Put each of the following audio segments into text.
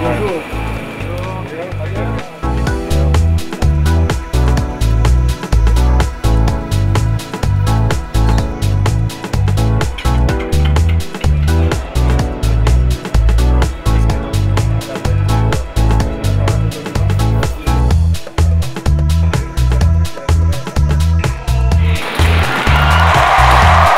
Bonjour.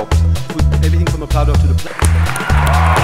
helped put everything from the Plowdog to the plate.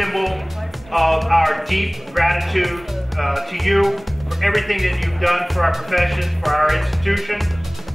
Of our deep gratitude uh, to you for everything that you've done for our profession, for our institution.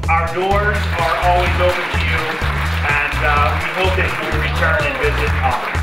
Our doors are always open to you, and uh, we hope that you will return and visit often.